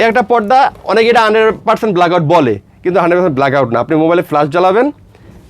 এই একটা পর্দা অনেকে এটা হান্ড্রেড পার্সেন্ট ব্ল্যাক আউট বলে কিন্তু হান্ড্রেড পার্সেন্ট ব্ল্যাক আউট না। আপনি মোবাইলে ফ্ল্যাশ জ্বালাবেন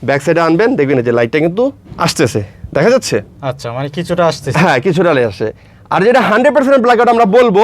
ব্যাক সাইডে আনবেন দেখবেন এই যে লাইটটা কিন্তু আসতেছে। দেখা যাচ্ছে? আচ্ছা মানে কিছুটা আসতেছে। হ্যাঁ কিছুটা আসে আর যেটা হান্ড্রেড পার্সেন্ট ব্ল্যাক আউট আমরা বলব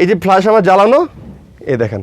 এই যে ফ্ল্যাশ আমার জ্বালানো এ দেখেন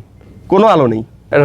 কোনো আলো নেই।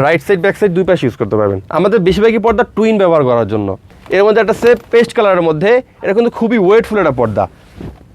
রাইট সাইড ব্যাক সাইড দুই পাশে ইউজ করতে পারবেন। আমাদের বেশিরভাগই পর্দা টুইন ব্যবহার করার জন্য। এর মধ্যে একটা সেফ পেস্ট কালারের মধ্যে এটা কিন্তু খুবই ওয়েটফুল একটা পর্দা।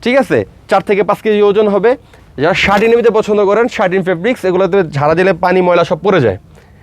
ঠিক আছে? চার থেকে পাঁচ কেজি ওজন হবে। যারা শার্টিন নিতে পছন্দ করেন শার্টিন ফেব্রিক্স এগুলোতে ঝাড়া দিলে পানি, ময়লা সব পড়ে যায়।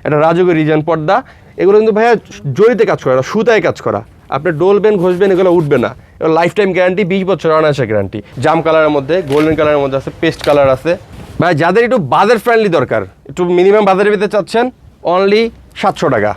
এটা রাজুকের রিজন পর্দা। এগুলো কিন্তু ভাইয়া জড়িতে কাজ করা, সুতায় কাজ করা। আপনি ডলবেন, ঘষবেন, এগুলো উঠবে না। এগুলো লাইফ টাইম গ্যারান্টি বিশ বছর অনায়াসে গ্যারান্টি জাম কালারের মধ্যে গোল্ডেন কালারের মধ্যে আছে পেস্ট কালার আছে। ভাই, যাদের একটু বাজার ফ্রেন্ডলি দরকার, একটু মিনিমাম বাজারের ভিতরে চাচ্ছেন অনলি সাতশো টাকা।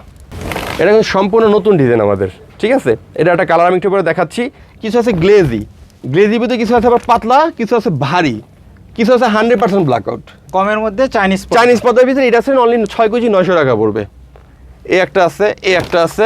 এটা কিন্তু সম্পূর্ণ নতুন ডিজাইন আমাদের, ঠিক আছে? এটা একটা কালার আমি একটু পরে দেখাচ্ছি। কিছু আছে গ্লেজি গ্লেজি বলতে কিছু আছে আবার পাতলা, কিছু আছে ভারী। কিছু আছে হান্ড্রেড পার্সেন্ট ব্ল্যাক আউট কমের মধ্যে চাইনিজ চাইনিজ পদের ভিতরে এটা আছে অনলি ছয় কেজি নয়শো টাকা পড়বে। এ একটা আছে এ একটা আছে।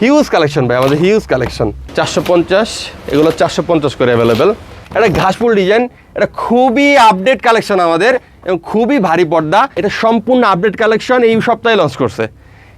হিউজ কালেকশন ভাই আমাদের হিউজ কালেকশন চারশো পঞ্চাশ এগুলো চারশো পঞ্চাশ করে অ্যাভেলেবেল এটা ঘাসফুল ডিজাইন এটা খুবই আপডেট কালেকশন আমাদের এবং খুবই ভারী পর্দা। এটা সম্পূর্ণ আপডেট কালেকশন এই সপ্তাহে লঞ্চ করছে।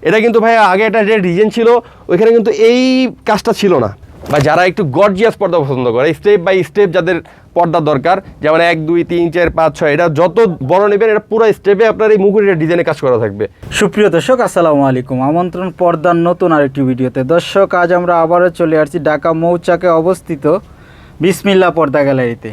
এটা কিন্তু ভাই আগে একটা যে ডিজাইন ছিল ওইখানে কিন্তু এই কাজটা ছিল না। বা যারা একটু গর্জিয়াস পর্দা পছন্দ করে স্টেপ বাই স্টেপ যাদের পর্দা দরকার যেমন এক দুই তিন চার পাঁচ ছয় এটা যত বড় নেবেন এটা পুরো স্টেপে আপনার এই মুগুরির ডিজাইনে কাজ করা থাকবে। সুপ্রিয় দর্শক আসসালামু আলাইকুম। আমন্ত্রণ পর্দার নতুন আরেকটি ভিডিওতে। দর্শক আজ আমরা আবারও চলে আসছি ঢাকা মৌচাকে অবস্থিত বিসমিল্লা পর্দা গ্যালারিতে।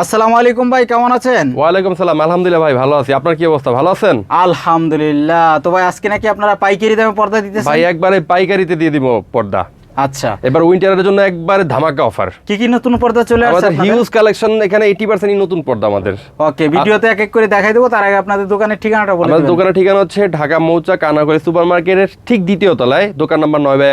আসসালামু আলাইকুম ভাই কেমন আছেন? ওয়ালাইকুম সালাম। আলহামদুলিল্লাহ ভাই ভালো আছি। আপনার কি অবস্থা? ভালো আছেন? আলহামদুলিল্লাহ। তো ভাই আজকে নাকি আপনারা পাইকারি দামে পর্দা দিতেছেন? ভাই একবারে পাইকারিতে দিয়ে দিব পর্দা। আচ্ছা। এবার উইন্টারের জন্য একবারে ধামাকা অফার কি কি নতুন পর্দা চলে আসছে আমাদের হিউজ কালেকশন এখানে এইটি পার্সেন্ট নতুন পর্দা আমাদের। ওকে ভিডিওতে এক এক করে দেখাই দেবো তার আগে আপনাদের দোকানের ঠিকানাটা বলে আমাদের দোকানের ঠিকানা হচ্ছে ঢাকা মৌচা কানাগড়ি সুপার মার্কেটের ঠিক দ্বিতীয় তলায় দোকান নাম্বার নয় বাই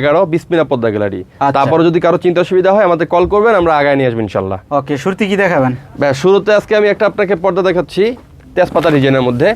এগারো বিসমিনা পদ্মা গ্যালারি। আচ্ছা। তারপরে যদি কারও চিন্তা অসুবিধা হয় আমাদের কল করবেন আমরা আগায় নিয়ে আসব ইনশাল্লাহ। ওকে শুরুতে কি দেখাবেন? ব্যাস শুরুতে আজকে আমি একটা আপনাকে পর্দা দেখাচ্ছি তেজপাতা ডিজাইনের মধ্যে।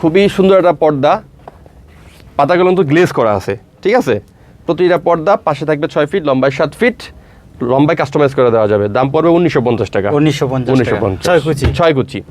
খুবই সুন্দর একটা পর্দা। পাতাগুলো কিন্তু গ্লেজ করা আছে ঠিক আছে? প্রতিটা পর্দা পাশে থাকবে ছয় ফিট লম্বায় সাত ফিট লম্বায় কাস্টমাইজ করে দেওয়া যাবে। দাম পড়বে উনিশশো পঞ্চাশ টাকা। 1950 উনিশশো। পঞ্চাশ। ছয় কুচি। ছয় কুচি।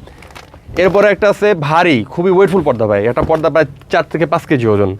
এরপরে একটা আছে ভারী খুবই ওয়েটফুল পর্দা ভাই। একটা পর্দা প্রায় চার থেকে পাঁচ কেজি ওজন।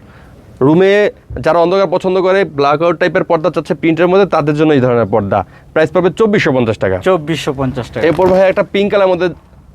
রুমে যারা অন্ধকার পছন্দ করে ব্ল্যাক আউট টাইপের পর্দা চাচ্ছে প্রিন্টের মধ্যে তাদের জন্য এই ধরনের পর্দা। প্রাইস পড়বে চব্বিশশো পঞ্চাশ টাকা। চব্বিশশো পঞ্চাশ টাকা। এরপর ভাই একটা পিঙ্ক কালার মধ্যে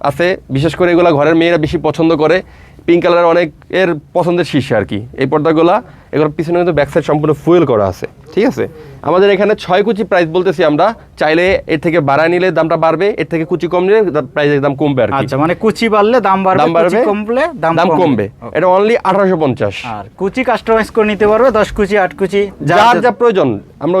আছে। বিশেষ করে এগুলো ঘরের মেয়েরা বেশি পছন্দ করে। পিঙ্ক কালার অনেক এর পছন্দের শীর্ষে আর কি। এই পর্দাগুলো এগুলোর পিছনে কিন্তু ব্যাক সাইড সম্পূর্ণ ফুয়েল করা আছে। ঠিক আছে? আমাদের এখানে ছয় কুচি প্রাইস বলতেছি আমরা। চাইলে এর থেকে বাড়ায় নিলে দামটা বাড়বে এর থেকে কুচি কম নিলে প্রাইসের দাম কমবে আর আচ্ছা মানে কুচি বাড়লে দাম বাড়বে দাম বাড়বে কমলে দাম দাম কমবে। এটা অনলি আঠারোশো পঞ্চাশ। আর কুচি কাস্টমাইজ করে নিতে পারবে দশ কুচি আট কুচি যার যা প্রয়োজন আমরা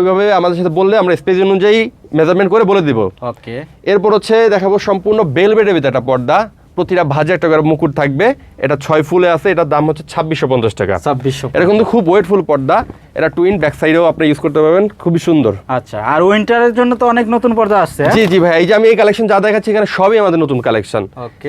ওইভাবে আমাদের সাথে বললে আমরা স্পেস অনুযায়ী মেজারমেন্ট করে বলে দিব। ওকে এরপর হচ্ছে দেখাবো সম্পূর্ণ বেলবেটের ভিতরে একটা পর্দা। প্রতিটা ভাজে একটা করে মুকুট থাকবে। এটা ছয় ফুলে আছে এটার দাম হচ্ছে ছাব্বিশশো পঞ্চাশ টাকা। ছাব্বিশশো এটা কিন্তু খুব ওয়েটফুল পর্দা। এটা টুইন ব্যাক সাইডেও আপনি ইউজ করতে পারবেন খুবই সুন্দর। আচ্ছা আর উইন্টারের জন্য তো অনেক নতুন পর্দা আসছে হ্যাঁ? জি জি ভাই এই যে আমি এই কালেকশন যা দেখাচ্ছি এখানে সবই আমাদের নতুন কালেকশন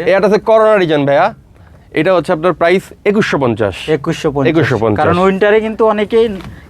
এটা হচ্ছে করোনা রিজন ভাইয়া। এটা হচ্ছে আপনার প্রাইস একুশশো পঞ্চাশ। একুশশো 2150 কারণ উইন্টারে কিন্তু অনেকেই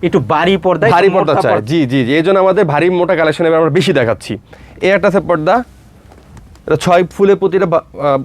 একটু ভারী পর্দা ভারী পর্দা চাই জি জি জি এই জন্য আমাদের ভারী মোটা কালেকশন আমরা বেশি দেখাচ্ছি। এই একটা আছে পর্দা এটা ছয় ফুলে প্রতিটা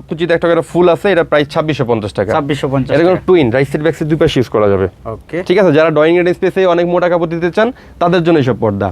কুচিতে একটা করে ফুল আছে এটা প্রাইস ছাব্বিশশো পঞ্চাশ টাকা। ছাব্বিশশো পঞ্চাশ এটা twin right side back side দুই পাশে ইউজ করা যাবে। ওকে ঠিক আছে যারা ড্রয়িং এর স্পেসে অনেক মোটা কাপড় দিতে চান তাদের জন্য এইসব পর্দা।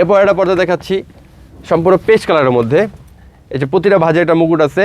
এরপর একটা পর্দা দেখাচ্ছি সম্পূর্ণ পেস্ট কালারের মধ্যে। এই যে প্রতিটা ভাজে একটা মুকুট আছে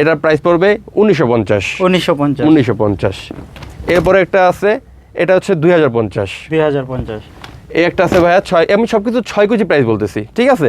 এটার প্রাইস পড়বে উনিশশো পঞ্চাশ। উনিশশো পঞ্চাশ। উনিশশো পঞ্চাশ। এরপরে একটা আছে এটা হচ্ছে দুই হাজার পঞ্চাশ। দুই হাজার পঞ্চাশ। এই একটা আছে ভাইয়া ছয় আমি সব কিছু ছয় কেজি প্রাইস বলতেছি ঠিক আছে?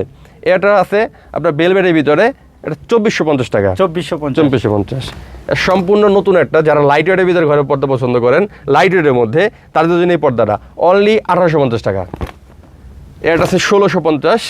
এটা আছে আপনার বেলবেটের ভিতরে এটা চব্বিশশো পঞ্চাশ টাকা। চব্বিশশো চব্বিশশো পঞ্চাশ। সম্পূর্ণ নতুন একটা যারা লাইট ওয়েটের ভিতরে ঘরে পর্দা পছন্দ করেন লাইট ওয়েটের মধ্যে তাদের জন্য এই পর্দাটা। অনলি আঠারোশো পঞ্চাশ টাকা। এটা আছে ষোলোশো পঞ্চাশ।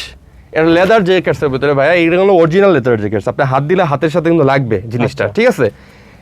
এটা লেদার জ্যাকেটসের ভিতরে ভাইয়া এইটা হলো অরিজিনাল লেদার জ্যাকেটস আপনি হাত দিলে হাতের সাথে কিন্তু লাগবে জিনিসটা আচ্ছা। ঠিক আছে?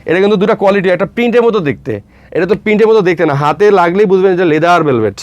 এটা কিন্তু দুটো কোয়ালিটি একটা প্রিন্টের মতো দেখতে। এটা তো প্রিন্টের মতো দেখতে না হাতে লাগলেই বুঝবেন যে লেদার ভেলভেট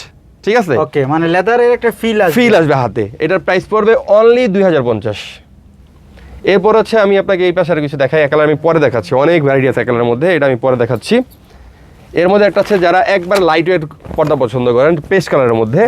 ঠিক আছে? ওকে মানে লেদারের একটা ফিল আছে ফিল আসবে হাতে। এটার প্রাইস পড়বে অনলি দুই হাজার পঞ্চাশ। এরপর হচ্ছে আমি আপনাকে এই পাশে আর কিছু দেখাই। একালার আমি পরে দেখাচ্ছি। অনেক ভ্যারাইটি আছে একালার মধ্যে এটা আমি পরে দেখাচ্ছি। এর মধ্যে একটা আছে যারা একবার লাইট ওয়েট পর্দা পছন্দ করেন পেস্ট কালারের মধ্যে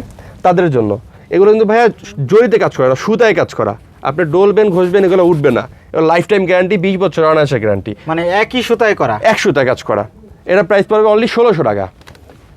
তাদের জন্য। এগুলো কিন্তু ভাইয়া জড়িতে কাজ করা সুতায় কাজ করা। আপনি ডলবেন ঘষবেন এগুলো উঠবে না। এবার লাইফ টাইম গ্যারান্টি বিশ বছর অনায়াসে গ্যারান্টি মানে একই সুতায় করা? এক টাকা কাজ করা। এটা প্রাইস পড়বে অনলি ষোলোশো টাকা।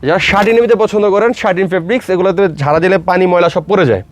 যারা শার্টিন নিতে পছন্দ করেন শার্টিন ফেব্রিক্স এগুলোতে ঝাড়া দিলে পানি ময়লা সব পড়ে যায়।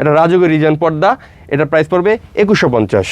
এটা রাজুকের রিজন পর্দা এটার প্রাইস পড়বে একুশশো পঞ্চাশ।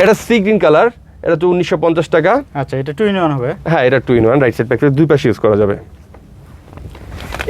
এটা সি গ্রিন কালার এটা তো উনিশশো পঞ্চাশ টাকা। আচ্ছা এটা টু ইন ওয়ান হবে। হ্যাঁ এটা two in one right side package দুই পাশে ইউজ করা যাবে।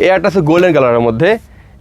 এই একটা আছে গোল্ডেন কালারের মধ্যে।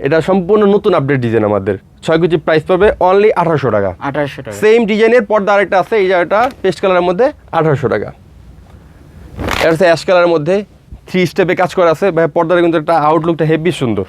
এটা সম্পূর্ণ নতুন আপডেট ডিজাইন আমাদের। ছয় কেজি প্রাইস পাবে অনলি আঠারোশো টাকা। আঠাশশো টাকা। সেম ডিজাইনের পর্দা আরেকটা আছে এই জায়গাটা পেস্ট কালারের মধ্যে আঠারোশো টাকা। এটা হচ্ছে অ্যাশ কালারের মধ্যে। থ্রি স্টেপে কাজ করা আছে। ভাই পর্দার কিন্তু একটা আউটলুকটা হেভি সুন্দর।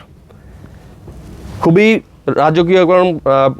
খুবই রাজকীয়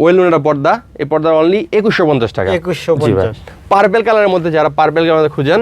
ওয়েলুন একটা পর্দা এই পর্দা অনলি একুশশো পঞ্চাশ টাকা। 2150 পার্পেল কালারের মধ্যে যারা পার্পেল কালার খুঁজেন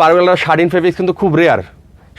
পার্পেল কালার শার্টিন ফেব্রিক্স কিন্তু খুব রেয়ার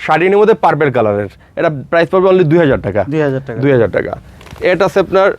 শার্টিনের মধ্যে পার্পেল কালারের এটা প্রাইস পড়বে অনলি দুই হাজার টাকা। দুই হাজার টাকা। দুই হাজার টাকা। এটা আছে আপনার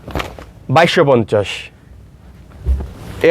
বাইশশো পঞ্চাশ।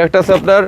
একটা আছে আপনার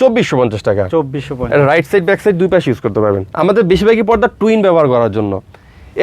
চব্বিশশো পঞ্চাশ টাকা। চব্বিশশো পঞ্চাশ। রাইট সাইড ব্যাক সাইড দুই পাশে ইউজ করতে পারবেন। আমাদের বেশিরভাগই পর্দা টুইন ব্যবহার করার জন্য।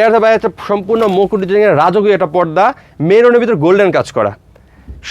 এর ভাই একটা সম্পূর্ণ মুকুট ডিজাইনের রাজকীয় একটা পর্দা মেরুনের ভিতর গোল্ডেন কাজ করা।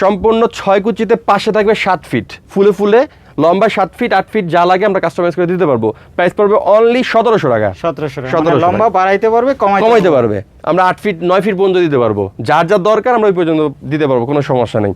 সম্পূর্ণ ছয় কুচিতে পাশে থাকবে সাত ফিট ফুলে ফুলে লম্বা সাত ফিট আট ফিট যা লাগে আমরা কাস্টমাইজ করে দিতে পারব। প্রাইস পড়বে অনলি সতেরোশো টাকা। সতেরোশো টাকা। 1700 মানে লম্বা বাড়াইতে পারবে কমাইতে পারবে। আমরা আট ফিট নয় ফিট পর্যন্ত দিতে পারব। যার যা দরকার আমরা ওই পর্যন্ত দিতে পারব কোনো সমস্যা নেই।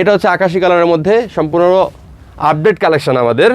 এটা হচ্ছে আকাশি কালারের মধ্যে সম্পূর্ণ আপডেট কালেকশন আমাদের।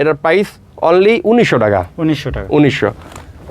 এটার প্রাইস অনলি উনিশশো টাকা। উনিশশো টাকা। উনিশশো।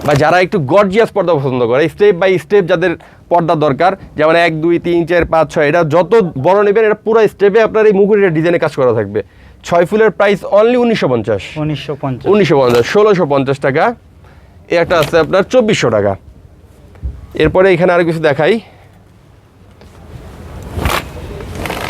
বা যারা একটু গর্জিয়াস পর্দা পছন্দ করে স্টেপ বাই স্টেপ যাদের পর্দা দরকার যেমন এক দুই তিন চার পাঁচ ছয় এটা যত বড় নেবেন এটা পুরো স্টেপে আপনার এই মুগুরিটা ডিজাইনে কাজ করা থাকবে। ছয় ফুলের প্রাইস অনলি উনিশশো পঞ্চাশ। উনিশশো পঞ্চাশ। উনিশশো পঞ্চাশ ষোলোশো পঞ্চাশ টাকা। এ একটা আছে আপনার চব্বিশশো টাকা। এরপরে এখানে আরও কিছু দেখাই।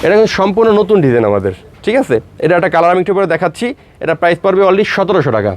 এটা কিন্তু সম্পূর্ণ নতুন ডিজাইন আমাদের ঠিক আছে? এটা একটা কালার আমি একটু পরে দেখাচ্ছি। এটা প্রাইস পড়বে অনলি সতেরোশো টাকা।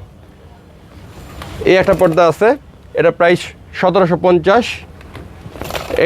এই একটা পর্দা আছে এটা প্রাইস সতেরোশো পঞ্চাশ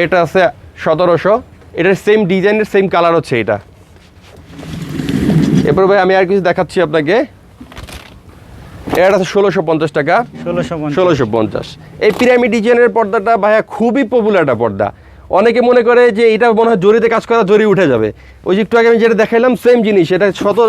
এটা আছে সতেরোশো এটার সেম ডিজাইনের সেম কালার হচ্ছে এটা। এরপর ভাই আমি আর কিছু দেখাচ্ছি আপনাকে। এটা আছে ষোলোশো পঞ্চাশ টাকা। ষোলোশো পঞ্চাশ। ষোলোশো পঞ্চাশ। এই পিরামিড ডিজাইনের পর্দাটা ভাইয়া খুবই পপুলার একটা পর্দা। অনেকে মনে করে যে এটা মনে হয় জরিতে কাজ করা জরি উঠে যাবে। ওই যে একটু আগে আমি যেটা দেখাইলাম সেম জিনিস এটা শত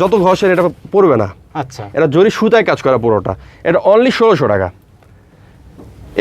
যত ঘষের এটা পড়বে না। আচ্ছা। এটা জরি সুতায় কাজ করা পুরোটা। এটা অনলি ষোলোশো টাকা।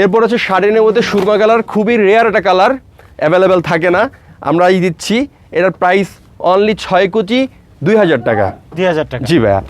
এরপর হচ্ছে শাড়িনের মধ্যে সুরমা কালার খুবই রেয়ার একটা কালার অ্যাভেলেবেল থাকে না। আমরা এই দিচ্ছি এটার প্রাইস অনলি ছয় কুচি দুই হাজার টাকা। দুই হাজার টাকা। জি ভাইয়া।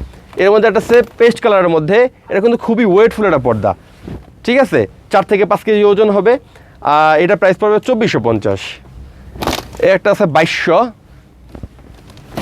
এর মধ্যে একটা সে পেস্ট কালারের মধ্যে এটা কিন্তু খুবই ওয়েটফুল একটা পর্দা। ঠিক আছে? চার থেকে পাঁচ কেজি ওজন হবে। আর এটা প্রাইস পড়বে চব্বিশশো পঞ্চাশ। একটা আছে বাইশশো।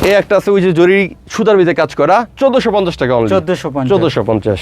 এ একটা আছে ওই যে জরি সুতার ভিতরে কাজ করা চোদ্দোশো পঞ্চাশ টাকা অনলি 1450 চোদ্দোশো পঞ্চাশ।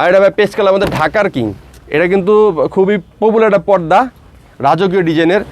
আর এটা ভাই পেস্ট কালার মধ্যে ঢাকার কিং। এটা কিন্তু খুবই পপুলার একটা পর্দা রাজকীয় ডিজাইনের।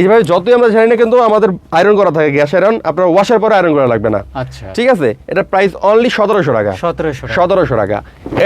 এইভাবে যতই আমরা জানি না কিন্তু আমাদের আয়রন করা থাকে গ্যাস আয়রন আপনার ওয়াশের পরে আয়রন করা লাগবে না। আচ্ছা। ঠিক আছে? এটা প্রাইস অনলি সতেরোশো টাকা। সতেরোশো সতেরোশো টাকা।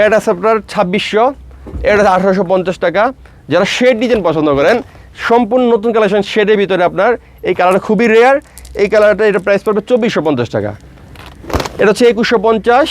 এটা আছে আপনার ছাব্বিশশো। এটা আছে আঠারোশো পঞ্চাশ টাকা। যারা শেড ডিজাইন পছন্দ করেন সম্পূর্ণ নতুন কালেকশন শেডের ভিতরে আপনার এই কালারটা খুবই রেয়ার এই কালারটা এটা প্রাইস পড়বে চব্বিশশো পঞ্চাশ টাকা। এটা হচ্ছে একুশশো পঞ্চাশ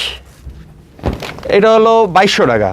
এটা হলো বাইশশো টাকা।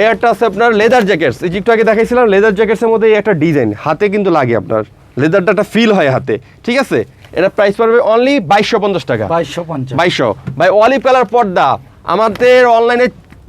এই একটা আছে আপনার লেদার জ্যাকেটস এই যে একটু আগে দেখাইছিলাম লেদার জ্যাকেটসের মধ্যে এই একটা ডিজাইন হাতে কিন্তু লাগে আপনার। লেদারটা একটা ফিল হয় হাতে ঠিক আছে? এটা প্রাইস পড়বে অনলি বাইশশো পঞ্চাশ টাকা। বাইশশো পঞ্চাশ। বাইশশো। ভাই অলিভ কালার পর্দা। আমাদের অনলাইনে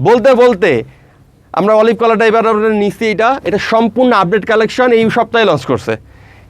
বলতে বলতে আমরা অলিভ কালারটা এবার আমরা নিচ্ছি এটা। এটা সম্পূর্ণ আপডেট কালেকশন এই সপ্তাহে লঞ্চ করছে।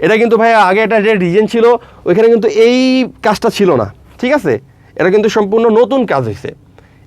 এটা কিন্তু ভাই আগে একটা যে ডিজাইন ছিল ওইখানে কিন্তু এই কাজটা ছিল না ঠিক আছে? এটা কিন্তু সম্পূর্ণ নতুন কাজ হয়েছে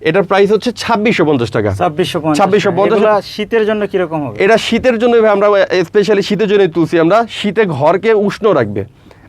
এটার প্রাইস হচ্ছে ছাব্বিশশো পঞ্চাশ টাকা। ছাব্বিশশো পঞ্চাশ 2650 শীতের জন্য কীরকম হবে? এটা শীতের জন্য আমরা স্পেশালি শীতের জন্যই তুলছি আমরা শীতে ঘরকে উষ্ণ রাখবে।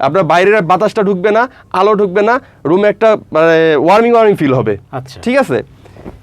আপনার বাইরের বাতাসটা ঢুকবে না আলো ঢুকবে না রুমে একটা মানে ওয়ার্মিং ওয়ার্মিং ফিল হবে। আচ্ছা। ঠিক আছে?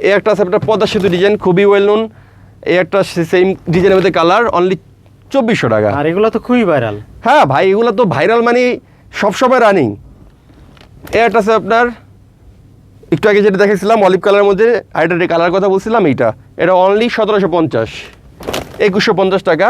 এই একটা আছে একটা পদ্মা সেতু ডিজাইন খুবই ওয়েল নোন এই একটা সেম ডিজাইনের মধ্যে কালার অনলি চব্বিশশো টাকা। আর এগুলো তো খুবই ভাইরাল হ্যাঁ ভাই এগুলো তো ভাইরাল মানে সবসময় রানিং এটা আছে আপনার একটু আগে যেটা দেখেছিলাম অলিভ কালারের মধ্যে আরেকটা যে কালার কথা বলছিলাম এইটা। এটা অনলি সতেরোশো পঞ্চাশ একুশশো পঞ্চাশ টাকা।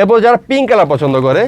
এরপর যারা পিঙ্ক কালার পছন্দ করে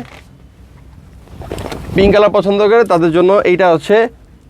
পিঙ্ক কালার পছন্দ করে তাদের জন্য এইটা হচ্ছে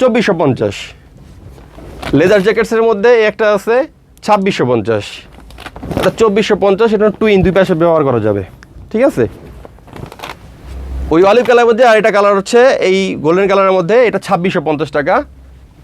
চব্বিশশো পঞ্চাশ। লেদার জ্যাকেটসের মধ্যে একটা আছে ছাব্বিশশো পঞ্চাশ। এটা চব্বিশশো পঞ্চাশ এটা টুইন দুই পাশে ব্যবহার করা যাবে। ঠিক আছে? ওই অলিভ কালারের মধ্যে আর এটা কালার হচ্ছে এই গোল্ডেন কালারের মধ্যে এটা ছাব্বিশশো পঞ্চাশ টাকা।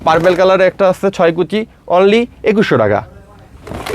পার্পেল কালারে একটা আছে ছয় কুচি অনলি একুশশো টাকা।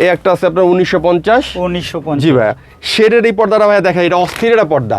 এই একটা আছে আপনার উনিশশো পঞ্চাশ। উনিশশো জি ভাইয়া শেডের এই পর্দাটা ভাইয়া দেখা এটা অস্থির একটা পর্দা।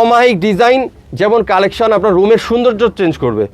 অমায়িক ডিজাইন যেমন কালেকশন আপনার রুমের সৌন্দর্য চেঞ্জ করবে।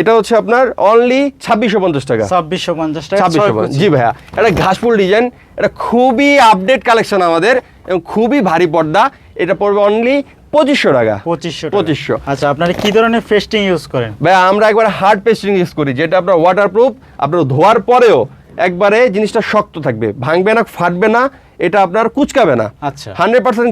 এটা হচ্ছে আপনার অনলি ছাব্বিশশো পঞ্চাশ টাকা। ছাব্বিশশো পঞ্চাশ টাকা ছাব্বিশশো। জি ভাইয়া এটা ঘাসফুল ডিজাইন এটা খুবই আপডেট কালেকশন আমাদের এবং খুবই ভারী পর্দা। এটা পড়বে অনলি পঁচিশশো টাকা। পঁচিশশো পঁচিশশো। আচ্ছা আপনারা কি ধরনের ফেস্টিং ইউজ করেন? ভাই আমরা একবার হার্ড পেস্টিং ইউজ করি যেটা আপনার ওয়াটারপ্রুফ আপনার ধোয়ার পরেও একবারে জিনিসটা শক্ত থাকবে ভাঙবে না ফাটবে না এটা আপনার কুচকাবে না। আচ্ছা। হান্ড্রেড পার্সেন্ট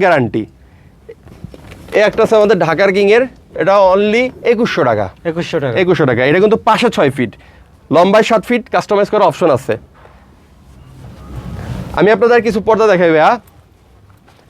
গ্যারান্টি এই একটা আছে আমাদের ঢাকার কিংয়ের এটা অনলি একুশশো টাকা। একুশশো টাকা। একুশশো টাকা। এটা কিন্তু পাশে ছয় ফিট লম্বায় সাত ফিট কাস্টমাইজ করার অপশন আছে। আমি আপনাদের কিছু পর্দা দেখাই ভাইয়া।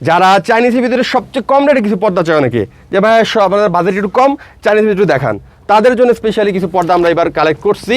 যারা চাইনিজের ভিতরে সবচেয়ে কম রেটে কিছু পর্দা চায় অনেকে যে ভাই আপনাদের বাজেট একটু কম চাইনিজ ভিতরে দেখান। তাদের জন্য স্পেশালি কিছু পর্দা আমরা এবার কালেক্ট করছি।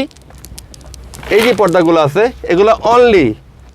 এই যে পর্দাগুলো আছে এগুলো অনলি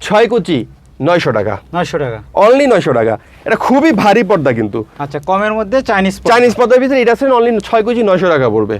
ছয় কুচি নয়শো টাকা। নয়শো টাকা। অনলি নয়শো টাকা। এটা খুবই ভারী পর্দা কিন্তু। আচ্ছা কমের মধ্যে চাইনিজ চাইনিজ পদ্মার ভিতরে এটা আছে অনলি ছয় কেজি নয়শো টাকা পড়বে।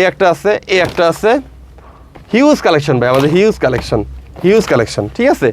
এই একটা আছে এই একটা আছে। হিউজ কালেকশন ভাই আমাদের হিউজ কালেকশন হিউজ কালেকশন ঠিক আছে?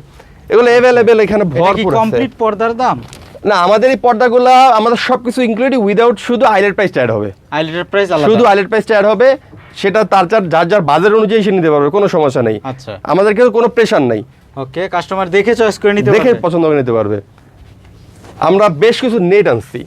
এগুলো অ্যাভেলেবেল এখানে এটা ভরপুর আছে। কমপ্লিট পর্দার দাম? না আমাদের এই পর্দাগুলো আমাদের সব কিছু ইনক্লুডিং উইদাউট শুধু আইলেট প্রাইস অ্যাড হবে। আইলেটের প্রাইস আলাদা। শুধু আইলেট প্রাইস অ্যাড হবে সেটা তার যার যার যার বাজার অনুযায়ী সে নিতে পারবে কোনো সমস্যা নেই। আচ্ছা। আমাদের কিন্তু কোনো প্রেশার নেই। ওকে কাস্টমার দেখে চয়েস করে নিতে দেখে পছন্দ করে নিতে পারবে। আমরা বেশ কিছু নেট আনছি।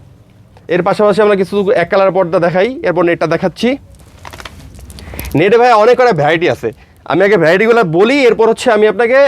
এর পাশাপাশি আমরা কিছু এক কালার পর্দা দেখাই এরপর নেটটা দেখাচ্ছি। নেটে ভাই অনেক কটা ভ্যারাইটি আছে। আমি আগে ভ্যারাইটিগুলো বলি এরপর হচ্ছে আমি আপনাকে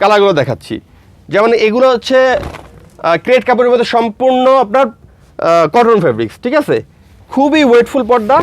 কালারগুলো দেখাচ্ছি। যেমন এগুলো হচ্ছে ক্রেট কাপড়ের মধ্যে সম্পূর্ণ আপনার কটন ফেব্রিক্স ঠিক আছে? খুবই ওয়েটফুল পর্দা।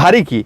ভারী কি?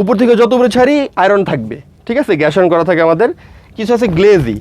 উপর থেকে যত উপরে ছাড়ি আয়রন থাকবে। ঠিক আছে? গ্যাস অন করা থাকে আমাদের। কিছু আছে গ্লেজি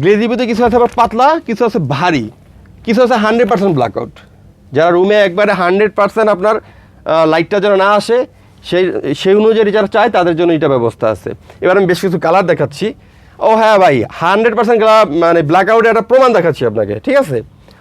গ্লেজি ভিতরে কিছু আছে আবার পাতলা কিছু আছে ভারী। কিছু আছে হান্ড্রেড পার্সেন্ট ব্ল্যাকআউট যারা রুমে একবারে হান্ড্রেড পার্সেন্ট আপনার লাইটটা যেন না আসে সেই সেই অনুযায়ী যারা চায় তাদের জন্য এটা ব্যবস্থা আছে। এবার আমি বেশ কিছু কালার দেখাচ্ছি। ও হ্যাঁ ভাই হান্ড্রেড পার্সেন্ট মানে ব্ল্যাকআউটের একটা প্রমাণ দেখাচ্ছি আপনাকে ঠিক আছে?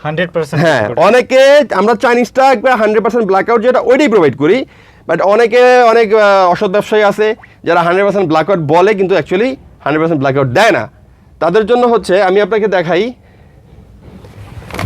হান্ড্রেড পার্সেন্ট হ্যাঁ অনেকে আমরা চাইনিজটা একবার হান্ড্রেড পার্সেন্ট ব্ল্যাকআউট যেটা ওইটাই প্রোভাইড করি বাট অনেকে অনেক অসৎ ব্যবসায়ী আছে যারা হান্ড্রেড পার্সেন্ট ব্ল্যাকআউট বলে কিন্তু অ্যাকচুয়ালি হান্ড্রেড পার্সেন্ট ব্ল্যাকআউট দেয় না। তাদের জন্য হচ্ছে আমি আপনাকে দেখাই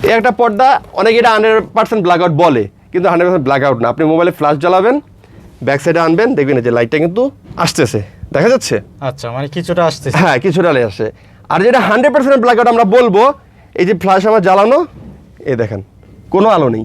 এই একটা পর্দা অনেকে এটা হান্ড্রেড পার্সেন্ট ব্ল্যাকআউট বলে কিন্তু হান্ড্রেড পার্সেন্ট ব্ল্যাকআউট না। আপনি মোবাইলে ফ্ল্যাশ জ্বালাবেন ব্যাক সাইডে আনবেন দেখবেন যে লাইটটা কিন্তু আসতেছে। দেখা যাচ্ছে? আচ্ছা মানে কিছুটা আসতেছে। হ্যাঁ কিছুটা লে আসে আর যেটা হান্ড্রেড পার্সেন্ট ব্ল্যাকআউট আমরা বলব এই যে ফ্ল্যাশ আমার জ্বালানো এই দেখেন কোনো আলো নেই।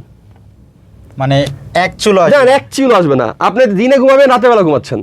মানে এক চুলো আসবে। এক চিল আসবে না। আপনি দিনে ঘুমাবেন রাতে বেলা ঘুমাচ্ছেন।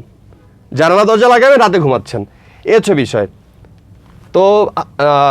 জানালা দরজা লাগাবেন রাতে ঘুমাচ্ছেন। এ হচ্ছে বিষয়। তো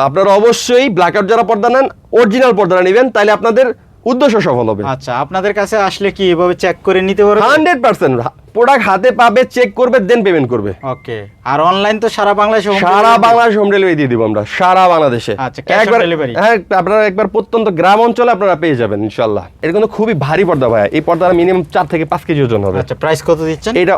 আপনারা অবশ্যই ব্ল্যাকআউট যারা পর্দা নেন অরিজিনাল পর্দাটা নেবেন তাহলে আপনাদের উদ্দেশ্য সফল হবে। আচ্ছা আপনাদের কাছে আসলে কি এভাবে চেক করে নিতে পারবেন? হান্ড্রেড পার্সেন্ট প্রোডাক্ট হাতে পাবে চেক করবে দেন পেমেন্ট করবে। ওকে আর অনলাইন তো সারা বাংলাদেশে সারা বাংলাদেশ হোম ডেলিভারি দিয়ে দিব আমরা সারা বাংলাদেশে। আচ্ছা, on একবার delivery? হ্যাঁ আপনারা একবার প্রত্যন্ত গ্রাম অঞ্চলে আপনারা পেয়ে যাবেন ইনশাল্লাহ এটা কিন্তু খুবই ভারী পর্দা ভাইয়া এই পর্দাটা মিনিমাম চার থেকে পাঁচ কেজি ওজন হবে। আচ্ছা প্রাইস কত দিচ্ছেন? এটা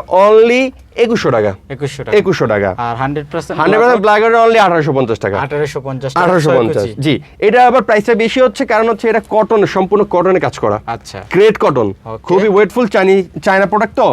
অনলি একুশশো টাকা। একুশশো টাকা। একুশশো টাকা। আর hundred percent hundred percent black only আঠারোশো পঞ্চাশ টাকা। আঠারোশো পঞ্চাশ আঠারোশো পঞ্চাশ। জি এটা আবার প্রাইসটা বেশি হচ্ছে কারণ হচ্ছে এটা কটন সম্পূর্ণ কটনে কাজ করা। আচ্ছা। গ্রেট কটন খুবই ওয়েটফুল চাইনি চায়না প্রোডাক্ট তো।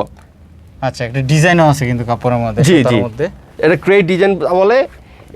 আচ্ছা একটা ডিজাইনও আছে কিন্তু কাপড়ের মধ্যে জি জি। মধ্যে। এটা ক্রেট ডিজাইন বলে।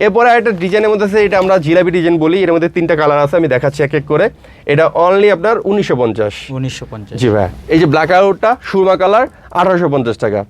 এরপরে একটা ডিজাইনের মধ্যে আছে এটা আমরা জিলাপি ডিজাইন বলি। এর মধ্যে তিনটা কালার আছে আমি দেখাচ্ছি এক এক করে। এটা অনলি আপনার উনিশশো পঞ্চাশ। উনিশশো পঞ্চাশ। জি ভাই। এই যে ব্ল্যাক আউটটা সুরমা কালার আঠারোশো পঞ্চাশ টাকা।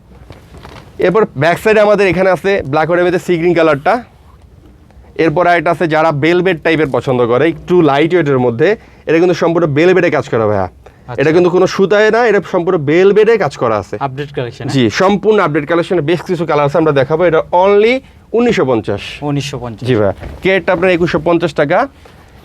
এরপর ব্যাক সাইডে আমাদের এখানে আছে ব্ল্যাক আউটের মধ্যে সি গ্রিন কালারটা এরপর আরেকটা আছে যারা বেলবেট টাইপের পছন্দ করে একটু লাইট ওয়েটের মধ্যে। এটা কিন্তু সম্পূর্ণ বেলবেটে কাজ করা ভাইয়া। এটা কিন্তু কোনো সুতায় না এটা সম্পূর্ণ বেল বেডে কাজ করা আছে। আপডেট কালেকশন জি সম্পূর্ণ আপডেট কালেকশনে বেশ কিছু কালার আছে আমরা দেখাবো। এটা অনলি উনিশশো পঞ্চাশ। উনিশশো পঞ্চাশ। জি ভাই কেটটা আপনার একুশশো পঞ্চাশ টাকা।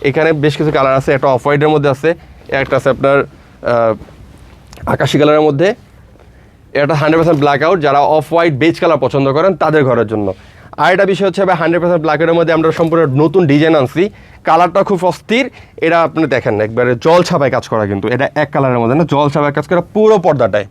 এখানে বেশ কিছু কালার আছে একটা অফ হোয়াইটের মধ্যে আছে একটা আছে আপনার আকাশি কালারের মধ্যে। এটা হান্ড্রেড পার্সেন্ট ব্ল্যাক আউট যারা অফ হোয়াইট বেজ কালার পছন্দ করেন তাদের ঘরের জন্য। আর একটা বিষয় হচ্ছে ভাই হান্ড্রেড পার্সেন্ট ব্ল্যাকের মধ্যে আমরা সম্পূর্ণ নতুন ডিজাইন আনছি। কালারটা খুব অস্থির এটা আপনি দেখেন না একবারে জল ছাপায় কাজ করা কিন্তু এটা এক কালারের মধ্যে না জল ছাপায় কাজ করা পুরো পর্দাটায়।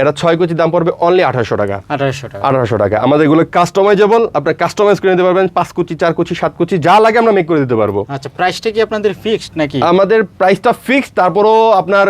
এটা ছয় কুচি দাম পড়বে অনলি আঠারোশো টাকা। আঠারোশো টাকা। আঠারোশো টাকা। আমাদের এগুলো কাস্টমাইজেবল আপনার কাস্টমাইজ করে নিতে পারবেন পাঁচ কুচি চার কুচি সাত কুচি যা লাগে আমরা মেক করে দিতে পারব। আচ্ছা প্রাইসটা কি আপনাদের ফিক্সড নাকি? আমাদের প্রাইসটা ফিক্স তারপরও আপনার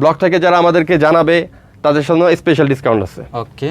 ব্লগ থেকে যারা আমাদেরকে জানাবে তাদের জন্য স্পেশাল ডিসকাউন্ট আছে। ওকে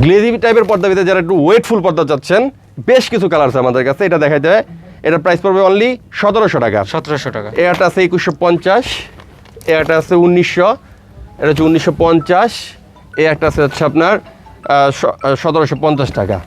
গ্লেজি টাইপের পর্দা ভিতরে যারা একটু ওয়েটফুল পর্দা চাচ্ছেন বেশ কিছু কালার আছে আমাদের কাছে এটা দেখাই দেয় এটার প্রাইস পড়বে অনলি সতেরোশো টাকা। সতেরোশো টাকা। এটা আছে একুশশো পঞ্চাশ এটা আছে উনিশশো এটা হচ্ছে উনিশশো পঞ্চাশ এ একটা আছে হচ্ছে আপনার সতেরোশো পঞ্চাশ টাকা।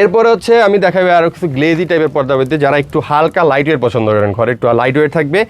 এরপরে হচ্ছে আমি দেখাবো আরও কিছু গ্লেজি টাইপের পর্দা বইতে যারা একটু হালকা লাইট ওয়েট পছন্দ করেন ঘরে একটু লাইট ওয়েট থাকবে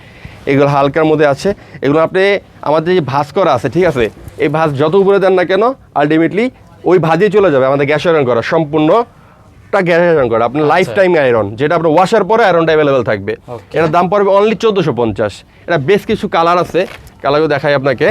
এগুলো হালকার মধ্যে আছে। এগুলো আপনি আমাদের যে ভাস্কর আছে ঠিক আছে এই ভাজ যত উপরে দেন না কেন আলটিমেটলি ওই ভাজে চলে যাবে আমাদের গ্যাস আয়রন করা সম্পূর্ণটা গ্যাস আয়রন করা। আপনার লাইফ টাইম আয়রন যেটা আপনার ওয়াশার পরে আয়রনটা অ্যাভেলেবেল থাকবে। এটার দাম পড়বে অনলি চোদ্দোশো পঞ্চাশ। এটা বেশ কিছু কালার আছে। কালারগুলো দেখাই আপনাকে।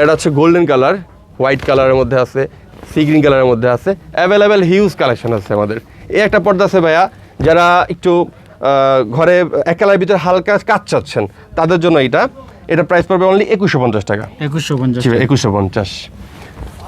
এটা হচ্ছে গোল্ডেন কালার হোয়াইট কালারের মধ্যে আছে সি গ্রিন কালারের মধ্যে আছে। অ্যাভেলেবেল হিউজ কালেকশন আছে আমাদের। এই একটা পর্দা আছে ভাইয়া যারা একটু ঘরে একালার ভিতরে হালকা কাজ চাচ্ছেন তাদের জন্য এটা। এটা প্রাইস পড়বে অনলি একুশশো পঞ্চাশ টাকা। একুশশো পঞ্চাশ একুশশো পঞ্চাশ।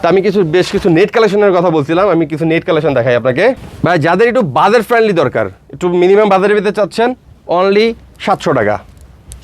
তা আমি কিছু বেশ কিছু নেট কালেকশনের কথা বলছিলাম আমি কিছু নেট কালেকশন দেখাই আপনাকে। ভাই যাদের একটু বাজার ফ্রেন্ডলি দরকার একটু মিনিমাম বাজারের ভিতরে চাচ্ছেন অনলি সাতশো টাকা।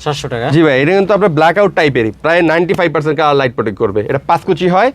সাতশো টাকা? জি ভাই এটা কিন্তু আপনার ব্ল্যাক আউট টাইপেরই প্রায় ninety five percent colour light protect করবে। এটা পাঁচ কুচি হয়।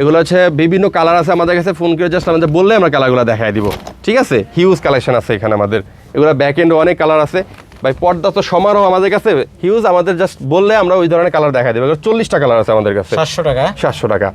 এগুলো হচ্ছে বিভিন্ন কালার আছে আমাদের কাছে ফোন করে জাস্ট আমাদের বললে আমরা কালারগুলো দেখাই দিব। ঠিক আছে? হিউজ কালেকশন আছে এখানে আমাদের। এগুলো ব্যাক এন্ড অনেক কালার আছে। ভাই পর্দা তো সমারোহ আমাদের কাছে। হিউজ আমাদের জাস্ট বললে আমরা ওই ধরনের কালার দেখাই দেবো। চল্লিশটা কালার আছে আমাদের কাছে। সাতশো টাকা। সাতশো টাকা।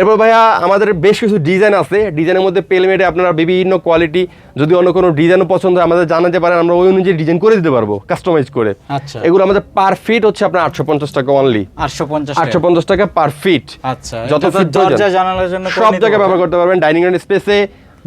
এরপর ভাইয়া আমাদের বেশ কিছু ডিজাইন আছে। ডিজাইনের মধ্যে পেলমেটে আপনারা বিভিন্ন কোয়ালিটি যদি অন্য কোনো ডিজাইনও পছন্দ হয় আমাদের জানাতে পারেন আমরা ওই অনুযায়ী ডিজাইন করে দিতে পারব কাস্টমাইজ করে। আচ্ছা। এগুলো আমাদের পার ফিট হচ্ছে আপনার আটশো পঞ্চাশ টাকা অনলি আটশো পঞ্চাশ আটশো পঞ্চাশ টাকা পার ফিট আচ্ছা যত। দরজা জানালার জন্য সব জায়গায় ব্যবহার করতে পারবেন। ডাইনিং রুম স্পেসে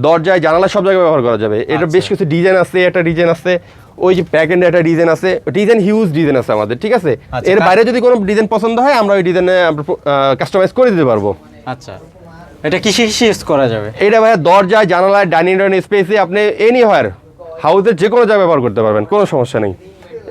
দরজায় জানালা সব জায়গায় ব্যবহার করা যাবে। এটা বেশ আচ্ছা। কিছু ডিজাইন আছে একটা ডিজাইন আছে। ওই যে প্যাক এন্ডে একটা ডিজাইন আছে ডিজাইন হিউজ ডিজাইন আছে আমাদের ঠিক আছে? আচ্ছা, এর বাইরে যদি কোনো ডিজাইন পছন্দ হয় আমরা ওই ডিজাইনে কাস্টমাইজ করে দিতে পারব। আচ্ছা এটা কিসে কিসে ইউজ করা যাবে? এটা ভাইয়া দরজায় জানালায় ডাইনিং রুম স্পেসে আপনি এনি হোয়ার হাউসের যে কোনো জায়গায় ব্যবহার করতে পারবেন কোনো সমস্যা নেই।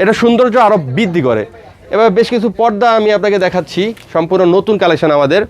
এটা সৌন্দর্য আরও বৃদ্ধি করে। এবার বেশ কিছু পর্দা আমি আপনাকে দেখাচ্ছি সম্পূর্ণ নতুন কালেকশন আমাদের।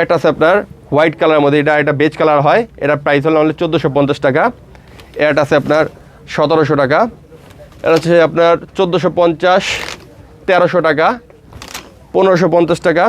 এটা আছে আপনার হোয়াইট কালারের মধ্যে এটা এটা বেজ কালার হয় এটা প্রাইস হলো চোদ্দোশো পঞ্চাশ টাকা। এটা আছে আপনার সতেরোশো টাকা। এটা হচ্ছে আপনার চোদ্দোশো পঞ্চাশ তেরোশো টাকা পনেরোশো পঞ্চাশ টাকা।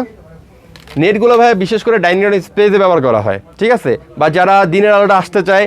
নেটগুলো ভাই বিশেষ করে ডাইনিং রুম স্পেসে ব্যবহার করা হয় ঠিক আছে? বা যারা দিনের আলোটা আসতে চায়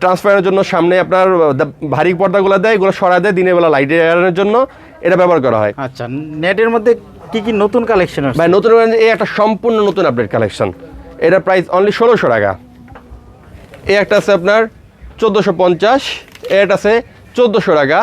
ট্রান্সফারের জন্য সামনে আপনার ভারী পর্দাগুলো দেয় এগুলো সরা দেয় দিনের বেলা লাইটের জন্য এটা ব্যবহার করা হয়। আচ্ছা নেটের মধ্যে কি কি নতুন কালেকশন ভাই নতুন brand এই একটা সম্পূর্ণ নতুন আপডেট কালেকশন এটার প্রাইস অনলি ষোলোশো টাকা। এ একটা আছে আপনার চোদ্দোশো পঞ্চাশ এটা আছে চোদ্দোশো টাকা।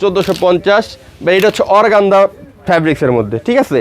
চোদ্দোশো পঞ্চাশ বা এটা হচ্ছে অরগান্দা ফ্যাব্রিক্সের মধ্যে ঠিক আছে?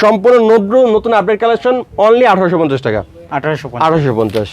সম্পূর্ণ নতুন নতুন আপডেট কালেকশন অনলি আঠারোশো পঞ্চাশ টাকা। আঠারোশো আঠারোশো পঞ্চাশ।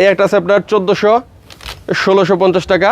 এই একটা আছে আপনার চোদ্দোশো ষোলোশো পঞ্চাশ টাকা।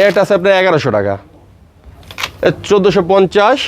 এই একটা আছে আপনার এগারোশো টাকা। চোদ্দোশো পঞ্চাশ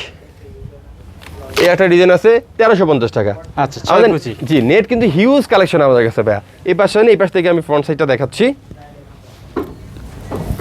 এই একটা ডিজাইন আছে তেরোশো পঞ্চাশ টাকা। আচ্ছা আমাদের জি নেট কিন্তু হিউজ কালেকশন আমাদের কাছে ভাইয়া। এই পাশে এই পাশ থেকে আমি ফ্রন্ট সাইডটা দেখাচ্ছি।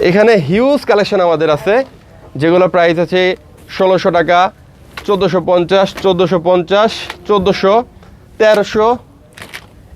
এখানে হিউজ কালেকশন আমাদের আছে। যেগুলো প্রাইস আছে ষোলোশো টাকা চোদ্দোশো পঞ্চাশ চোদ্দোশো পঞ্চাশ চোদ্দোশো তেরোশো।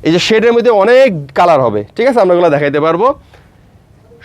এই যে শেডের মধ্যে অনেক কালার হবে ঠিক আছে? আমরা ওগুলো দেখাইতে পারব।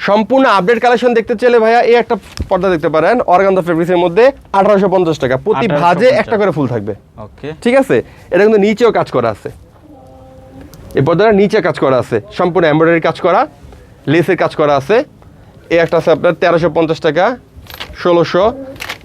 সম্পূর্ণ আপডেট কালেকশন দেখতে চাইলে ভাইয়া এই একটা পর্দা দেখতে পারেন অর্গান্দা ফেব্রিক্সের মধ্যে আঠারোশো পঞ্চাশ টাকা। প্রতি ভাজে একটা করে ফুল থাকবে। ওকে। ঠিক আছে? এটা কিন্তু নিচেও কাজ করা আছে। এই পর্দাটা নিচে কাজ করা আছে। সম্পূর্ণ এমব্রয়ডারি কাজ করা লেসের কাজ করা আছে। এই একটা আছে আপনার তেরোশো পঞ্চাশ টাকা। ষোলোশো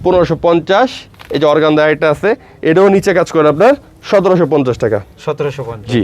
পনেরোশো পঞ্চাশ এই যে অর্গান্দা এটা আছে এটাও নিচে কাজ করে আপনার সতেরোশো পঞ্চাশ টাকা। সতেরোশো পঞ্চাশ। জি।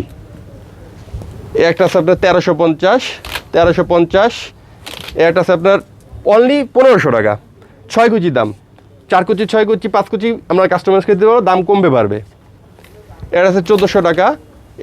একটা আছে আপনার তেরোশো পঞ্চাশ তেরোশো পঞ্চাশ একটা আছে আপনার অনলি পনেরোশো টাকা। ছয় কুচি দাম। চার কুচি ছয় কুচি পাঁচ কুচি আমরা কাস্টমাইজকে দিতে পারব দাম কমবে পারবে এটা আছে চোদ্দোশো টাকা।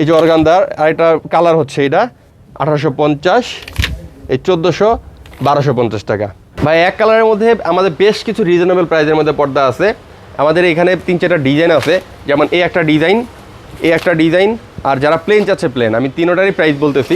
এই যে অর্গানদার আর এটা কালার হচ্ছে এটা আঠারোশো পঞ্চাশ এই চোদ্দোশো বারোশো পঞ্চাশ টাকা। ভাই, এক কালারের মধ্যে আমাদের বেশ কিছু রিজনেবল প্রাইসের মধ্যে পর্দা আছে। আমাদের এখানে তিন চারটা ডিজাইন আছে। যেমন এই একটা ডিজাইন এই একটা ডিজাইন আর যারা প্লেন চাচ্ছে প্লেন আমি তিনোটারই প্রাইস বলতেছি।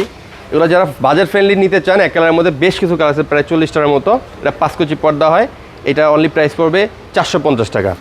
এগুলো যারা বাজার ফ্রেন্ডলি নিতে চান, এক কালারের মধ্যে বেশ কিছু কালার আছে, প্রায় চল্লিশটার মতো। এটা পাঁচ কুচি পর্দা হয়। এটা অনলি প্রাইস পড়বে চারশো পঞ্চাশ টাকা।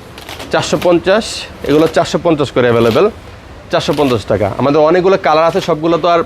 চারশো পঞ্চাশ, এগুলো চারশো পঞ্চাশ করে অ্যাভেলেবেল চারশো পঞ্চাশ টাকা। আমাদের অনেকগুলো কালার আছে সবগুলো তো আর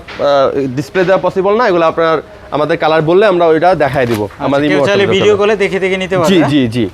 ডিসপ্লে দেওয়া পসিবল না এগুলো আপনার আমাদের কালার বললে আমরা ওইটা দেখাই দিব। আমাদের আচ্ছা, চাইলে ভিডিও কলে দেখে দেখে নিতে জি? জি জি।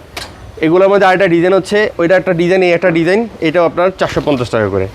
এগুলোর মধ্যে আরেকটা ডিজাইন হচ্ছে ওইটা একটা ডিজাইন এই একটা ডিজাইন এটাও আপনার চারশো পঞ্চাশ টাকা করে।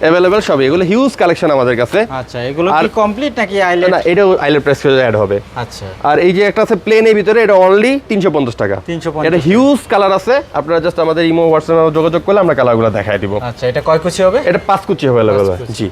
অ্যাভেলেবেল সবই। এগুলো হিউজ কালেকশন আমাদের কাছে। আচ্ছা এগুলো কি আর- কমপ্লিট নাকি আইল্যান্ড না এটাও আইলের প্রেস অ্যাড হবে। আচ্ছা। আর এই যে একটা আছে প্লেনের ভিতরে এটা অনলি তিনশো পঞ্চাশ টাকা। 350 এটা হিউজ কালার আছে। আপনারা জাস্ট আমাদের ইমো হোয়াটসঅ্যাপে যোগাযোগ করলে আমরা কালারগুলো দেখাই দিব। আচ্ছা এটা কয় কুচি হবে? এটা পাঁচ কুচি অ্যাভেলেবেল। জি।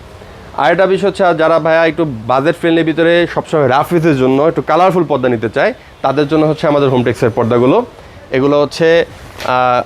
আর একটা বিষয় হচ্ছে যারা ভাইয়া একটু বাজেট ফ্রেন্ডলির ভিতরে সবসময় রাফ ইউজের জন্য একটু কালারফুল পর্দা নিতে চায় তাদের জন্য হচ্ছে আমাদের হোমটেক্সের পর্দাগুলো। এগুলো হচ্ছে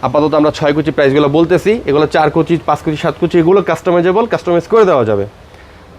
আপাতত আমরা ছয় কুচি প্রাইসগুলো বলতেছি। এগুলো চার কুচি পাঁচ কুচি সাত কুচি এগুলো কাস্টমাইজেবল কাস্টমাইজ করে দেওয়া যাবে।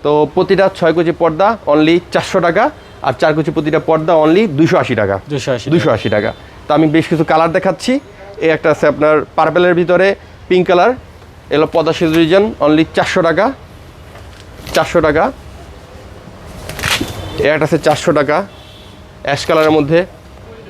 তো প্রতিটা ছয় কুচি পর্দা অনলি চারশো টাকা আর চার কুচি প্রতিটা পর্দা অনলি দুশো আশি টাকা। দুশো আশি দুশো আশি টাকা। তো আমি বেশ কিছু কালার দেখাচ্ছি। এই একটা আছে আপনার পার্পেলের ভিতরে পিঙ্ক কালার এলো পদা রিজন অনলি চারশো টাকা। চারশো টাকা। এ একটা আছে চারশো টাকা। অ্যাশ কালারের মধ্যে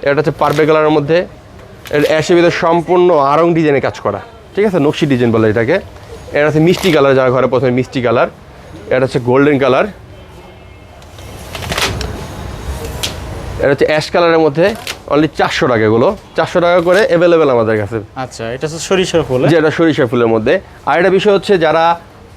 এটা হচ্ছে পার্পে কালারের মধ্যে। অ্যাশের ভিতরে সম্পূর্ণ আরং ডিজাইনে কাজ করা। ঠিক আছে? নকশি ডিজাইন বলে এটাকে। এটা হচ্ছে মিষ্টি কালার যারা ঘরে প্রথমে মিষ্টি কালার। এটা হচ্ছে গোল্ডেন কালার। এটা হচ্ছে অ্যাশ কালারের মধ্যে অনলি চারশো টাকা এগুলো। চারশো টাকা করে অ্যাভেলেবেল আমাদের কাছে। আচ্ছা এটা হচ্ছে সরিষার ফুল যে এটা সরিষা ফুলের মধ্যে। আর একটা বিষয় হচ্ছে যারা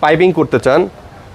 পাইপিং করতে চান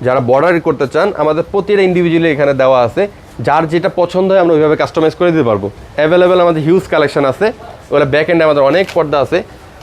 যারা বর্ডার করতে চান আমাদের প্রতিটা ইন্ডিভিজুয়ালি এখানে দেওয়া আছে। যার যেটা পছন্দ হয় আমরা ওইভাবে কাস্টমাইজ করে দিতে পারব। অ্যাভেলেবেল আমাদের হিউজ কালেকশন আছে। ওগুলো ব্যাক এন্ডে আমাদের অনেক পর্দা আছে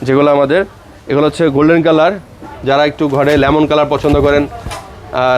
যেগুলো আমাদের এগুলো হচ্ছে গোল্ডেন কালার যারা একটু ঘরে লেমন কালার পছন্দ করেন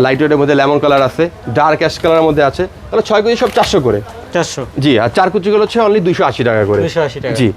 লাইট ওয়েটের মধ্যে লেমন কালার আছে ডার্ক অ্যাশ কালারের মধ্যে আছে তাহলে ছয় কেজি সব চারশো করে। চারশো। জি আর চার কুচিগুলো হচ্ছে অনলি দুশো আশি টাকা করে। 280 টাকা। জি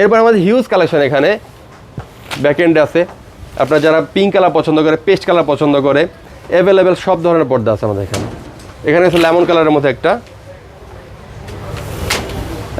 এরপর আমাদের হিউজ কালেকশন এখানে ব্যাকএন্ডে আছে আপনার যারা পিঙ্ক কালার পছন্দ করে পেস্ট কালার পছন্দ করে অ্যাভেলেবেল সব ধরনের পর্দা আছে আমাদের এখানে। এখানে আছে লেমন কালারের মধ্যে একটা।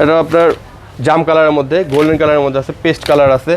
এটা আপনার জাম কালারের মধ্যে গোল্ডেন কালারের মধ্যে আছে পেস্ট কালার আছে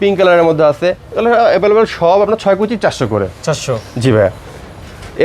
পিঙ্ক কালারের মধ্যে আছে এগুলো অ্যাভেলেবেল সব আপনার ছয় কুচি চারশো করে। চারশো। জি ভাইয়া।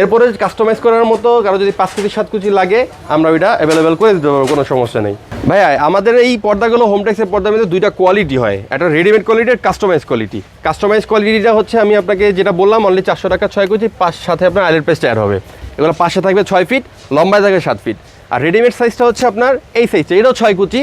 এরপরে কাস্টমাইজ করার মতো কারও যদি পাঁচ কেজি সাত কেজি লাগে আমরা ওইটা অ্যাভেলেবেল করে দিতে পারব কোনো সমস্যা নেই। ভাইয়া আমাদের এই পর্দাগুলো হোমটেক্সের পর্দার মধ্যে দুইটা কোয়ালিটি হয়। একটা রেডিমেড কোয়ালিটি আর কাস্টমাইজ কোয়ালিটি কাস্টমাইজ কোয়ালিটিটা হচ্ছে আমি আপনাকে যেটা বললাম অনলি চারশো টাকা ছয় কেজি পাঁচ সাথে আপনার আইলের পেস্ট অ্যাড হবে। এগুলো পাশে থাকবে ছয় ফিট লম্বায় থাকবে সাত ফিট আর রেডিমেড সাইজটা হচ্ছে আপনার এই সাইজটা এটাও ছয় কুচি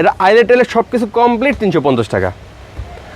এটা আইলেট টেলের সব কিছু কমপ্লিট তিনশো পঞ্চাশ টাকা।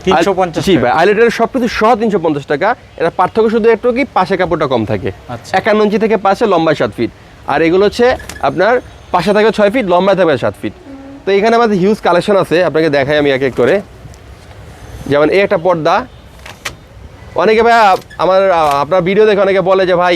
তিনশো পঞ্চাশ জি ভাই আইলেটের সব কিছু সহ তিনশো পঞ্চাশ টাকা। এটা পার্থক্য শুধু একটু কি? পাশে কাপড়টা কম থাকে। আচ্ছা। একান্ন ইঞ্চি থেকে পাশে লম্বায় সাত ফিট আর এগুলো হচ্ছে আপনার পাশে থাকবে ছয় ফিট লম্বায় থাকবে সাত ফিট তো এখানে আমাদের হিউজ কালেকশন আছে। আপনাকে দেখাই আমি এক এক করে। যেমন এই একটা পর্দা। অনেকে ভাই আমার আপনার ভিডিও দেখে অনেকে বলে যে ভাই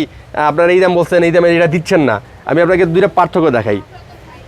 আপনার এই দাম বলছেন এই দামে এটা দিচ্ছেন না। আমি আপনাকে দুইটা পার্থক্য দেখাই।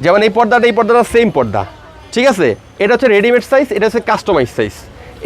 যেমন এই পর্দাটা এই পর্দাটা সেম পর্দা। ঠিক আছে? এটা হচ্ছে রেডিমেড সাইজ এটা হচ্ছে কাস্টমাইজ সাইজ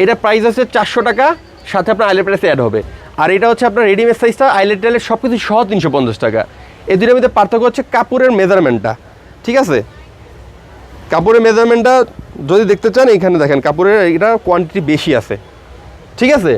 এটা প্রাইস আছে চারশো টাকা, সাথে আপনার আইলেট প্রাইসে অ্যাড হবে। আর এটা হচ্ছে আপনার রেডিমেড সাইজটা আইলেট টাইলেট সব কিছু সহ তিনশো পঞ্চাশ টাকা। এই দুটোর মধ্যে পার্থক্য হচ্ছে কাপড়ের মেজারমেন্টটা ঠিক আছে? কাপড়ের মেজারমেন্টটা যদি দেখতে চান এখানে দেখেন, কাপড়ের এটা কোয়ান্টিটি বেশি আছে। ঠিক আছে?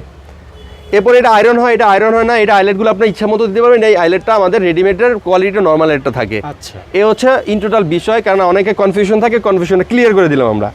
এরপর এটা আয়রন হয় এটা আয়রন হয় না এটা আইলেটগুলো আপনার ইচ্ছা মতো দিতে পারবেন। এই আইলেটটা আমাদের রেডিমেডের কোয়ালিটিটা নর্মাল একটা থাকে। আচ্ছা। এ হচ্ছে ইন টোটাল বিষয় কারণ অনেকে কনফিউশন থাকে কনফিউশনটা ক্লিয়ার করে দিলাম আমরা।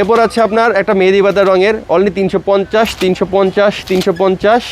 এরপর আছে আপনার একটা মেহেদি বাদা রঙের অনলি তিনশো পঞ্চাশ তিনশো পঞ্চাশ তিনশো পঞ্চাশ।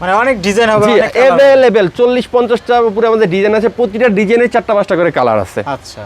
মানে অনেক ডিজাইন হবে। অ্যাভেলেবেল চল্লিশ পঞ্চাশটার উপরে আমাদের ডিজাইন আছে প্রতিটা ডিজাইনের চারটা পাঁচটা করে কালার আছে। আচ্ছা।